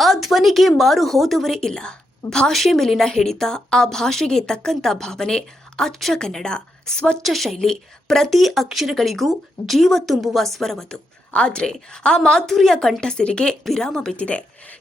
ಆ ಧ್ವನಿಗೆ ಮಾರು ಹೋದವರೇ ಇಲ್ಲ. ಭಾಷೆ ಮೇಲಿನ ಹಿಡಿತ, ಆ ಭಾಷೆಗೆ ತಕ್ಕಂತ ಭಾವನೆ, ಅಚ್ಚ ಕನ್ನಡ, ಸ್ವಚ್ಛ ಶೈಲಿ, ಪ್ರತಿ ಅಕ್ಷರಗಳಿಗೂ ಜೀವ ತುಂಬುವ ಸ್ವರವದು. ಆದರೆ, ಆ ಮಾಧುರ್ಯ ಕಂಠಸಿರಿಗೆ ವಿರಾಮ ಬಿದ್ದಿದೆ.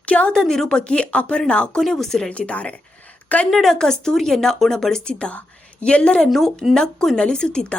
ಖ್ಯಾತ ನಿರೂಪಕಿ ಅಪರ್ಣ ಕೊನೆ ಉಸಿರೆಳೆದಿದ್ದಾರೆ. ಕನ್ನಡ ಕಸ್ತೂರಿಯನ್ನ ಉಣಬಡಿಸುತ್ತಿದ್ದ ಎಲ್ಲರನ್ನೂ ನಕ್ಕು ನಲಿಸುತ್ತಿದ್ದ,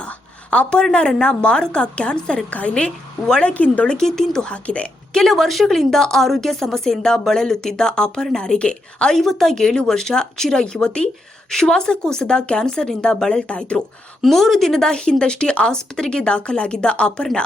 ಅಪರ್ಣರನ್ನ ಮಾರಕ ಕ್ಯಾನ್ಸರ್ ಕಾಯಿಲೆ ಒಳಗಿಂದೊಳಗೆ ತಿಂದು ಹಾಕಿದೆ. ಕೆಲ ವರ್ಷಗಳಿಂದ ಆರೋಗ್ಯ ಸಮಸ್ಯೆಯಿಂದ ಬಳಲುತ್ತಿದ್ದ ಅಪರ್ಣಾರಿಗೆ ಐವತ್ತ ಏಳು ವರ್ಷ ಚಿರ ಯುವತಿ ಶ್ವಾಸಕೋಶದ ಕ್ಯಾನ್ಸರ್ನಿಂದ ಬಳಲ್ತಾ ಇದ್ರು. ಮೂರು ದಿನದ ಹಿಂದಷ್ಟೇ ಆಸ್ಪತ್ರೆಗೆ ದಾಖಲಾಗಿದ್ದ ಅಪರ್ಣ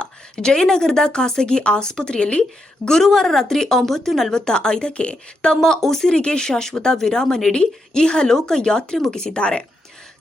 ಜಯನಗರದ ಖಾಸಗಿ ಆಸ್ಪತ್ರೆಯಲ್ಲಿ ಗುರುವಾರ ರಾತ್ರಿ ಒಂಬತ್ತು ನಲವತ್ತ ಐದಕ್ಕೆ ತಮ್ಮ ಉಸಿರಿಗೆ ಶಾಶ್ವತ ವಿರಾಮ ನೀಡಿ ಇಹಲೋಕ ಯಾತ್ರೆ ಮುಗಿಸಿದ್ದಾರೆ.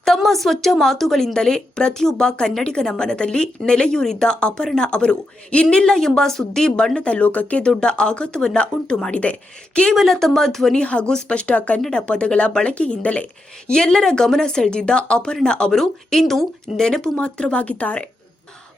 ತಮ್ಮ ಸ್ವಚ್ಛ ಮಾತುಗಳಿಂದಲೇ ಪ್ರತಿಯೊಬ್ಬ ಕನ್ನಡಿಗನ ಮನದಲ್ಲಿ ನೆಲೆಯೂರಿದ್ದ ಅಪರ್ಣ ಅವರು ಇನ್ನಿಲ್ಲ ಎಂಬ ಸುದ್ದಿ ಬಣ್ಣದ ಲೋಕಕ್ಕೆ ದೊಡ್ಡ ಆಘಾತವನ್ನ ಉಂಟು ಮಾಡಿದೆ. ಕೇವಲ ತಮ್ಮ ಧ್ವನಿ ಹಾಗೂ ಸ್ಪಷ್ಟ ಕನ್ನಡ ಪದಗಳ ಬಳಕೆಯಿಂದಲೇ ಎಲ್ಲರ ಗಮನ ಸೆಳೆದಿದ್ದ ಅಪರ್ಣ ಅವರು ಇಂದು ನೆನಪು ಮಾತ್ರವಾಗಿದ್ದಾರೆ.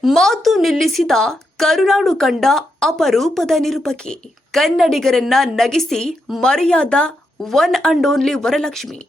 ಮಾತು ನಿಲ್ಲಿಸಿದ ಕರುನಾಡು ಕಂಡ ಅಪರೂಪದ ನಿರೂಪಕಿ. ಕನ್ನಡಿಗರನ್ನ ನಗಿಸಿ ಮರೆಯಾದ ಒನ್ ಅಂಡ್ ಓನ್ಲಿ ವರಲಕ್ಷ್ಮಿ.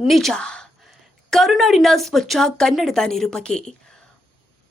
ನಿಜ. ಕರುನಾಡಿನ ಸ್ವಚ್ಛ ಕನ್ನಡದ ನಿರೂಪಕಿ.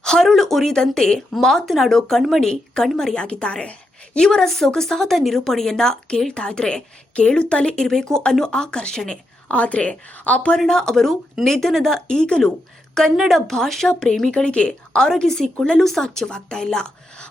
ಹರುಳು ಉರಿದಂತೆ ಮಾತನಾಡೋ ಕಣ್ಮಣಿ ಕಣ್ಮರೆಯಾಗಿದ್ದಾರೆ. ಇವರ ಸೊಗಸಾದ ನಿರೂಪಣೆಯನ್ನ ಕೇಳ್ತಾ ಇದ್ರೆ ಕೇಳುತ್ತಲೇ ಇರಬೇಕು ಅನ್ನೋ ಆಕರ್ಷಣೆ. ಆದರೆ ಅಪರ್ಣ ಅವರು ನಿಧನದ ಈಗಲೂ ಕನ್ನಡ ಭಾಷಾ ಪ್ರೇಮಿಗಳಿಗೆ ಅರಗಿಸಿಕೊಳ್ಳಲು ಸಾಧ್ಯವಾಗ್ತಾ ಇಲ್ಲ.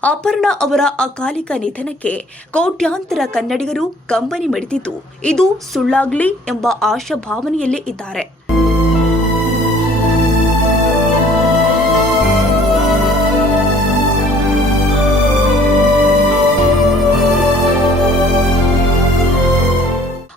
ಅಪರ್ಣ ಅವರ ಅಕಾಲಿಕ ನಿಧನಕ್ಕೆ ಕೋಟ್ಯಾಂತರ ಕನ್ನಡಿಗರು ಕಂಬನಿ ಮಿಡಿದಿದ್ದು ಇದು ಸುಳ್ಳಾಗ್ಲಿ ಎಂಬ ಆಶಾಭಾವನೆಯಲ್ಲೇ ಇದ್ದಾರೆ.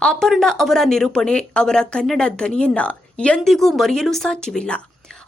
ಅಪರ್ಣ ಅವರ ನಿರೂಪಣೆ ಅವರ ಕನ್ನಡ ಧ್ವನಿಯನ್ನ ಎಂದಿಗೂ ಮರೆಯಲು ಸಾಧ್ಯವಿಲ್ಲ.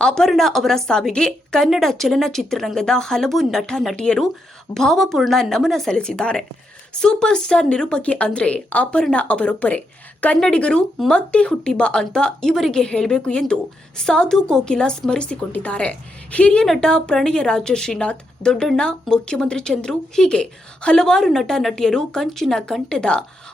ಅಪರ್ಣ ಅವರ ಸಾವಿಗೆ ಕನ್ನಡ ಚಲನಚಿತ್ರರಂಗದ ಹಲವು ನಟ ನಟಿಯರು ಭಾವಪೂರ್ಣ ನಮನ ಸಲ್ಲಿಸಿದ್ದಾರೆ. ಸೂಪರ್ ಸ್ಟಾರ್ ನಿರೂಪಕಿ ಅಂದ್ರೆ ಅಪರ್ಣ ಅವರೊಬ್ಬರೇ. ಕನ್ನಡಿಗರು ಮತ್ತೆ ಹುಟ್ಟಿಬಾ ಅಂತ ಇವರಿಗೆ ಹೇಳಬೇಕು ಎಂದು ಸಾಧು ಕೋಕಿಲ ಸ್ಮರಿಸಿಕೊಂಡಿದ್ದಾರೆ. ಹಿರಿಯ ನಟ ಪ್ರಣಯ ರಾಜ ಶ್ರೀನಾಥ್, ದೊಡ್ಡಣ್ಣ, ಮುಖ್ಯಮಂತ್ರಿ ಚಂದ್ರು, ಹೀಗೆ ಹಲವಾರು ನಟ ನಟಿಯರು ಕಂಚಿನ ಕಂಠದ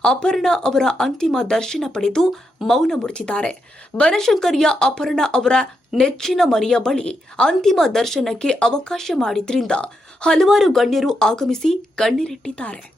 ಅಪರ್ಣ ಅವರ ಅಂತಿಮ ದರ್ಶನ ಪಡೆದು ಮೌನ ಮುರಿದಿದ್ದಾರೆ. ಬನಶಂಕರಿಯ ಅಪರ್ಣ ಅವರ ನೆಚ್ಚಿನ ಮನೆಯ ಬಳಿ ಅಂತಿಮ ದರ್ಶನಕ್ಕೆ ಅವಕಾಶ ಮಾಡಿದ್ರಿಂದ ಹಲವಾರು ಗಣ್ಯರು ಆಗಮಿಸಿ ಕಣ್ಣೀರಿಟ್ಟಿದ್ದಾರೆ.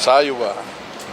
ಸಾಯುವ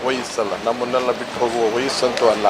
ವಯಸ್ಸಲ್ಲ, ನಮ್ಮನ್ನೆಲ್ಲ ಬಿಟ್ಟು ಹೋಗುವ ವಯಸ್ಸಂತೂ ಅಲ್ಲ.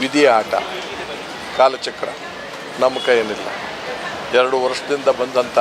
ವಿಧಿಯ ಆಟ, ಕಾಲಚಕ್ರ, ನಮ್ಮ ಕೈಯೇನಿಲ್ಲ ಎರಡು ವರ್ಷದಿಂದ ಬಂದಂಥ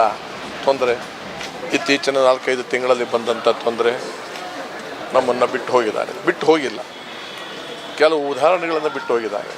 ತೊಂದರೆ, ಇತ್ತೀಚಿನ ನಾಲ್ಕೈದು ತಿಂಗಳಲ್ಲಿ ಬಂದಂಥ ತೊಂದರೆ ನಮ್ಮನ್ನು ಬಿಟ್ಟು ಹೋಗಿದ್ದಾರೆ. ಬಿಟ್ಟು ಹೋಗಿಲ್ಲ. ಕೆಲವು ಉದಾಹರಣೆಗಳನ್ನು ಬಿಟ್ಟು ಹೋಗಿದ್ದಾರೆ.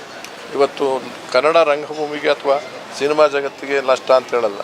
ಇವತ್ತು ಕನ್ನಡ ರಂಗಭೂಮಿಗೆ ಅಥವಾ ಸಿನಿಮಾ ಜಗತ್ತಿಗೆ ನಷ್ಟ ಅಂತ ಹೇಳಲ್ಲ.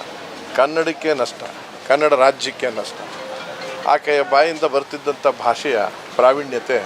ಕನ್ನಡಕ್ಕೆ ನಷ್ಟ, ಕನ್ನಡ ರಾಜ್ಯಕ್ಕೆ ನಷ್ಟ. ಆಕೆಯ ಬಾಯಿಂದ ಬರ್ತಿದ್ದಂಥ ಭಾಷೆಯ ಪ್ರಾವೀಣ್ಯತೆ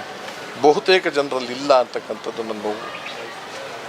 ಬಹುತೇಕ ಜನರಲ್ಲಿ ಇಲ್ಲ ಅಂತಕ್ಕಂಥದ್ದು ನನ್ನ ನೋವು.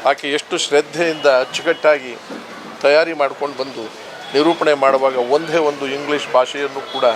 ಆಕೆ ಎಷ್ಟು ಶ್ರದ್ಧೆಯಿಂದ ಅಚ್ಚುಕಟ್ಟಾಗಿ ತಯಾರಿ ಮಾಡ್ಕೊಂಡು ಬಂದು ನಿರೂಪಣೆ ಮಾಡುವಾಗ ಒಂದೇ ಒಂದು ಇಂಗ್ಲೀಷ್ ಭಾಷೆಯನ್ನು ಕೂಡ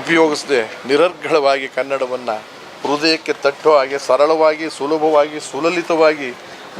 ಉಪಯೋಗಿಸದೆ ನಿರರ್ಗಳವಾಗಿ ಕನ್ನಡವನ್ನು ಹೃದಯಕ್ಕೆ ತಟ್ಟೋ ಹಾಗೆ ಸರಳವಾಗಿ, ಸುಲಭವಾಗಿ, ಸುಲಲಿತವಾಗಿ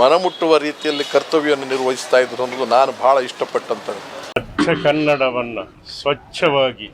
ಮನಮುಟ್ಟುವ ರೀತಿಯಲ್ಲಿ ಕರ್ತವ್ಯವನ್ನು ನಿರ್ವಹಿಸ್ತಾ ಇದ್ರು ಅನ್ನೋದು ನಾನು ಭಾಳ ಇಷ್ಟಪಟ್ಟಂಥದ್ದು. ಸ್ವಚ್ಛ ಕನ್ನಡವನ್ನು ಸ್ವಚ್ಛವಾಗಿ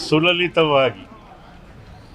ಸುಲಲಿತವಾಗಿ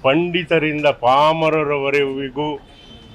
ಪಂಡಿತರಿಂದ ಪಾಮರರವರೆಗೂ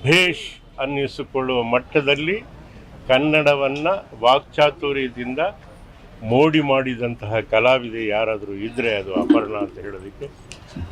ಭೇಷ್ ಅನ್ನಿಸಿಕೊಳ್ಳುವ ಮಟ್ಟದಲ್ಲಿ ಕನ್ನಡವನ್ನು ವಾಕ್ಚಾತುರ್ಯದಿಂದ ಮೋಡಿ ಮಾಡಿದಂತಹ ಕಲಾವಿದೆ ಯಾರಾದರೂ ಇದ್ದರೆ ಅದು ಅಪರ್ಣ ಅಂತ ಹೇಳೋದಕ್ಕೆ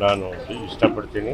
ನಾನು ಇಷ್ಟಪಡ್ತೀನಿ.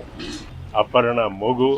ಅಪರ್ಣ ಮಗು,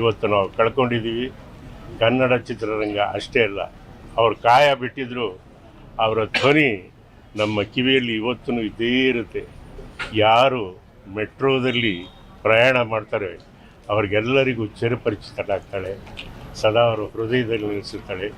ಇವತ್ತು ನಾವು ಕಳ್ಕೊಂಡಿದ್ದೀವಿ. ಕನ್ನಡ ಚಿತ್ರರಂಗ ಅಷ್ಟೇ ಅಲ್ಲ, ಅವ್ರ ಕಾಯ ಬಿಟ್ಟಿದ್ರು, ಅವರ ಧ್ವನಿ ನಮ್ಮ ಕಿವಿಯಲ್ಲಿ ಇವತ್ತೂ ಇದ್ದೇ ಇರುತ್ತೆ. ಯಾರು ಮೆಟ್ರೋದಲ್ಲಿ ಪ್ರಯಾಣ ಮಾಡ್ತಾರೆ, ಅವ್ರಿಗೆಲ್ಲರಿಗೂ ಚಿರಪರಿಚಿತರಾಗ್ತಾಳೆ ಸದಾ ಅವರು ಹೃದಯದಲ್ಲಿ ನಿಲ್ಲಿಸುತ್ತಾಳೆ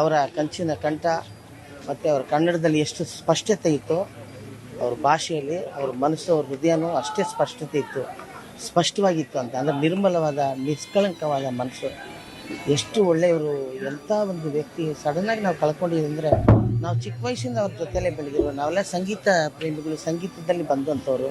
ಅವರ ಕಂಚಿನ ಕಂಠ ಮತ್ತು ಅವರ ಕನ್ನಡದಲ್ಲಿ ಎಷ್ಟು ಸ್ಪಷ್ಟತೆ ಇತ್ತು, ಅವ್ರ ಭಾಷೆಯಲ್ಲಿ ಅವ್ರ ಮನಸ್ಸು, ಅವ್ರ ಹೃದಯನೂ ಅಷ್ಟೇ ಸ್ಪಷ್ಟತೆ ಇತ್ತು. ಸ್ಪಷ್ಟವಾಗಿತ್ತು ಅಂತ, ಅಂದರೆ ನಿರ್ಮಲವಾದ, ನಿಷ್ಕಳಂಕವಾದ ಮನಸ್ಸು. ಎಷ್ಟು ಒಳ್ಳೆಯವರು, ಎಂಥ ಒಂದು ವ್ಯಕ್ತಿ ಸಡನ್ನಾಗಿ ನಾವು ಕಳ್ಕೊಂಡಿದ್ದೀವಿ ಅಂದರೆ ನಾವು ಚಿಕ್ಕ ವಯಸ್ಸಿಂದ ಅವ್ರ ಜೊತೆಲೆ ಬೆಳೆದಿರೋ ನಾವೆಲ್ಲ ಸಂಗೀತ ಪ್ರೇಮಿಗಳು, ಸಂಗೀತದಲ್ಲಿ ಬಂದಂಥವ್ರು.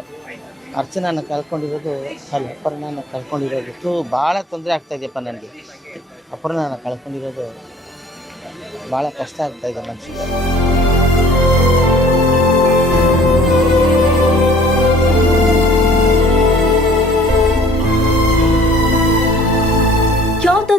ಅರ್ಚನಾನ ಕಳ್ಕೊಂಡಿರೋದು ಅಲ್ಲಿ ಅಪರ್ಣನ ಕಳ್ಕೊಂಡಿರೋದು ತು ಭಾಳ ತೊಂದರೆ ಆಗ್ತಾ ಇದೆಯಪ್ಪ ನನಗೆ. ಅಪರ್ಣಾನ ಕಳ್ಕೊಂಡಿರೋದು ಭಾಳ ಕಷ್ಟ ಆಗ್ತಾ ಇದೆ ಮನುಷ್ಯ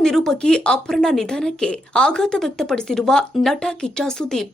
ನಿರೂಪಕಿ ಅಪರ್ಣ ನಿಧನಕ್ಕೆ ಆಘಾತ ವ್ಯಕ್ತಪಡಿಸಿರುವ ನಟ ಕಿಚ್ಚ ಸುದೀಪ್.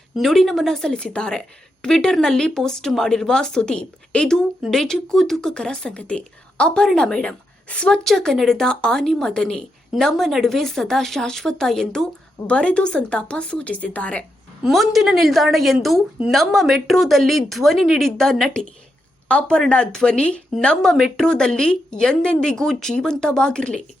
ನುಡಿನಮನ ಸಲ್ಲಿಸಿದ್ದಾರೆ. ಟ್ವಿಟರ್ನಲ್ಲಿ ಪೋಸ್ಟ್ ಮಾಡಿರುವ ಸುದೀಪ್, ಇದು ನಿಜಕ್ಕೂ ದುಃಖಕರ ಸಂಗತಿ. ಅಪರ್ಣ ಮೇಡಂ, ಸ್ವಚ್ಛ ಕನ್ನಡದ ಆನಿ ಮದನೆ. ನಮ್ಮ ನಡುವೆ ಸದಾ ಶಾಶ್ವತ ಎಂದು ಬರೆದು ಸಂತಾಪ ಸೂಚಿಸಿದ್ದಾರೆ. ಮುಂದಿನ ನಿಲ್ದಾಣ ಎಂದು ನಮ್ಮ ಮೆಟ್ರೋದಲ್ಲಿ ಧ್ವನಿ ನೀಡಿದ್ದ ನಟಿ. ಅಪರ್ಣ ಧ್ವನಿ ನಮ್ಮ ಮೆಟ್ರೋದಲ್ಲಿ ಎಂದೆಂದಿಗೂ ಜೀವಂತವಾಗಿರಲಿ.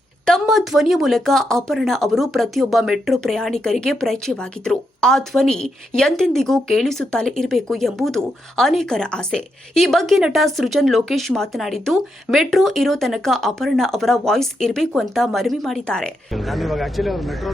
ತಮ್ಮ ಧ್ವನಿಯ ಮೂಲಕ ಅಪರ್ಣ ಅವರು ಪ್ರತಿಯೊಬ್ಬ ಮೆಟ್ರೋ ಪ್ರಯಾಣಿಕರಿಗೆ ಪರಿಚಯವಾಗಿದ್ರು ಆ ಧ್ವನಿ ಎಂದೆಂದಿಗೂ ಕೇಳಿಸುತ್ತಲೇ ಇರಬೇಕು ಎಂಬುದು ಅನೇಕರ ಆಸೆ. ಈ ಬಗ್ಗೆ ನಟ ಸೃಜನ್ ಲೋಕೇಶ್ ಮಾತನಾಡಿದ್ದು, ಮೆಟ್ರೋ ಇರೋ ತನಕ ಅಪರ್ಣ ಅವರ ವಾಯ್ಸ್ ಇರಬೇಕು ಅಂತ ಮನವಿ ಮಾಡಿದ್ದಾರೆ. ಮೆಟ್ರೋ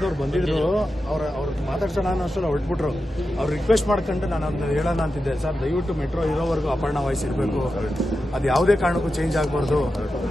ಅಪರ್ಣ ಚೇಂಜ್ ಆಗಬಾರ್ದು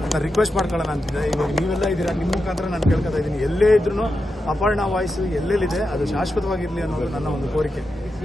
ಅಂತ ರಿಕ್ವೆಸ್ಟ್ ಮಾಡ್ಕೊಳ್ಳೋಣ ಅಂತಿದ್ದೆ. ಇವಾಗ ನೀವೆಲ್ಲ ನಿಮ್ಮ ಮುಖಾಂತರ ನಾನು ಕೇಳ್ಕೊತಾ ಇದ್ದೀನಿ. ಎಲ್ಲೇ ಇದ್ರೂ ಅಪರ್ಣ ವಾಯ್ಸ್ ಎಲ್ಲೆಲ್ಲಿದೆ, ಅದು ಶಾಶ್ವತವಾಗಿರಲಿ ಅನ್ನೋದು ನನ್ನ ಒಂದು ಕೋರಿಕೆ.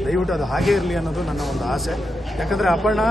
ದಯವಿಟ್ಟು ಅದು ಹಾಗೇ ಇರಲಿ ಅನ್ನೋದು ನನ್ನ ಒಂದು ಆಸೆ. ಯಾಕಂದರೆ ಅಪರ್ಣ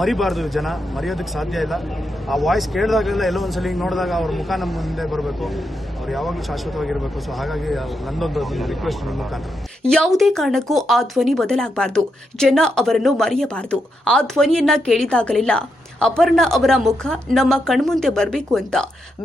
ಮರಿಬಾರ್ದು ಜನ, ಮರೆಯೋದಕ್ಕೆ ಸಾಧ್ಯ ಇಲ್ಲ. ಆ ವಾಯ್ಸ್ ಕೇಳಿದಾಗೆಲ್ಲ ಎಲ್ಲೋ ಒಂದ್ಸಲ ಹಿಂಗೆ ನೋಡಿದಾಗ ಅವ್ರ ಮುಖ ನಮ್ಮ ಮುಂದೆ ಬರಬೇಕು. ಅವ್ರು ಯಾವಾಗಲೂ ಶಾಶ್ವತವಾಗಿರಬೇಕು. ಸೊ ಹಾಗಾಗಿ ನಂದೊಂದು ರಿಕ್ವೆಸ್ಟ್ ನನ್ನ ಮುಖಾಂತರ. ಯಾವುದೇ ಕಾರಣಕ್ಕೂ ಆ ಧ್ವನಿ ಬದಲಾಗಬಾರ್ದು. ಜನ ಅವರನ್ನು ಮರೆಯಬಾರದು. ಆ ಧ್ವನಿಯನ್ನ ಕೇಳಿದಾಗಲೆಲ್ಲ ಅಪರ್ಣ ಅವರ ಮುಖ ನಮ್ಮ ಕಣ್ಮುಂದೆ ಬರಬೇಕು ಅಂತ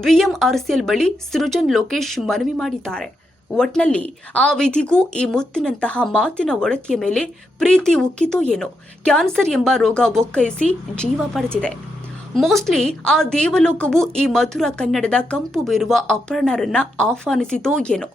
ಬಿಎಂಆರ್ಸಿಎಲ್ ಬಳಿ ಸೃಜನ್ ಲೋಕೇಶ್ ಮನವಿ ಮಾಡಿದ್ದಾರೆ. ಒಟ್ನಲ್ಲಿ ಆ ವಿಧಿಗೂ ಈ ಮುತ್ತಿನಂತಹ ಮಾತಿನ ಒಡತಿಯ ಮೇಲೆ ಪ್ರೀತಿ ಉಕ್ಕಿತೋ ಏನೋ ಕ್ಯಾನ್ಸರ್ ಎಂಬ ರೋಗ ಒಕ್ಕೈಸಿ ಜೀವ ಪಡೆದಿದೆ. ಮೋಸ್ಟ್ಲಿ ಆ ದೇವಲೋಕವು ಈ ಮಧುರ ಕನ್ನಡದ ಕಂಪು ಬೀರುವ ಅಪರ್ಣರನ್ನ ಆಹ್ವಾನಿಸಿತೋ ಏನೋ.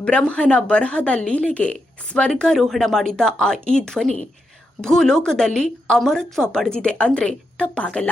ಬ್ರಹ್ಮನ ಬರಹದ ಲೀಲೆಗೆ ಸ್ವರ್ಗಾರೋಹಣ ಮಾಡಿದ್ದ ಆ ಈ ಧ್ವನಿ ಭೂಲೋಕದಲ್ಲಿ ಅಮರತ್ವ ಪಡೆದಿದೆ ಅಂದ್ರೆ ತಪ್ಪಾಗಲ್ಲ.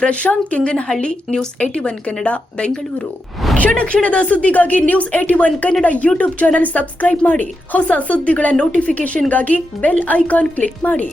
Prashanth Kenganahalli, news eighty one Kannada, Bengaluru. ಕ್ಷಣ ಕ್ಷಣದ ಸುದ್ದಿಗಾಗಿ news eighty one Kannada YouTube channel subscribe ಮಾಡಿ. ಹೊಸ ಸುದ್ದಿಗಳ ನೋಟಿಫಿಕೇಶನ್ಗಾಗಿ ಬೆಲ್ ಐಕಾನ್ ಕ್ಲಿಕ್ ಮಾಡಿ.